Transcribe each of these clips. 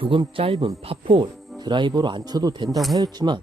조금 짧은 파포홀 드라이버로 안 쳐도 된다고 하였지만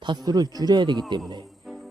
타수를 줄여야 되기 때문에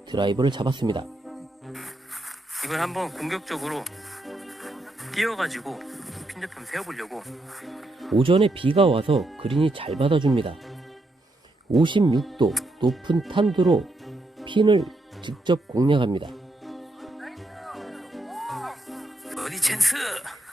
드라이버를 잡았습니다. 이걸 한번 공격적으로 뛰어가지고 핀접점 세워보려고 오전에 비가 와서 그린이 잘 받아줍니다. 56도 높은 탄도로 핀을 직접 공략합니다. 어디 찬스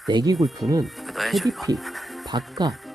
내기 골프는 헤디픽, 바깥,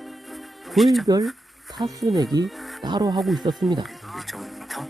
홀별 타수 내기 따로 하고 있었습니다. 1.5m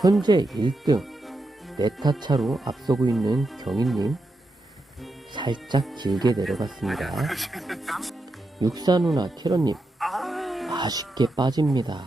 현재 1등 네타 차로 앞서고 있는 경인님 살짝 길게 내려갔습니다. 육사 누나 캐런님 아쉽게 빠집니다.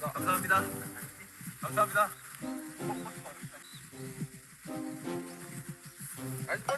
감사합니다. 감사합니다.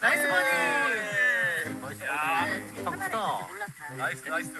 나이스 버디! 야, 크다 나이스, 나이스.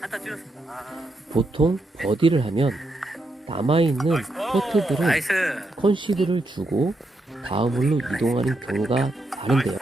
한타 줄였어. 보통 버디를 하면 남아있는 퍼트들은 나이스. 컨시드를 주고 다음 홀로 이동하는 경우가 많은데요.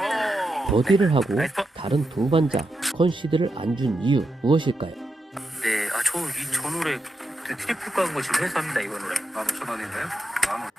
버디를 하고 다른 동반자 컨시드를 안 준 이유 무엇일까요? 네 아 저 이 저 노래 그 트리플 간 거 지금 회수합니다 이거 노래. 15,000원인데요? 만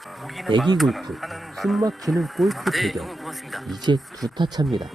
내기 골프, 숨막히는 골프 네 대결 형님 고맙습니다. 이제 두 타 차입니다.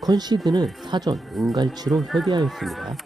컨시드는 사전 은갈치로 협의하였습니다.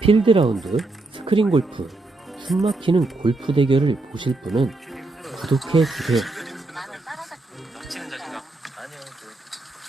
필드 라운드, 스크린 골프, 숨막히는 골프 대결을 보실 분은 구독해 주세요.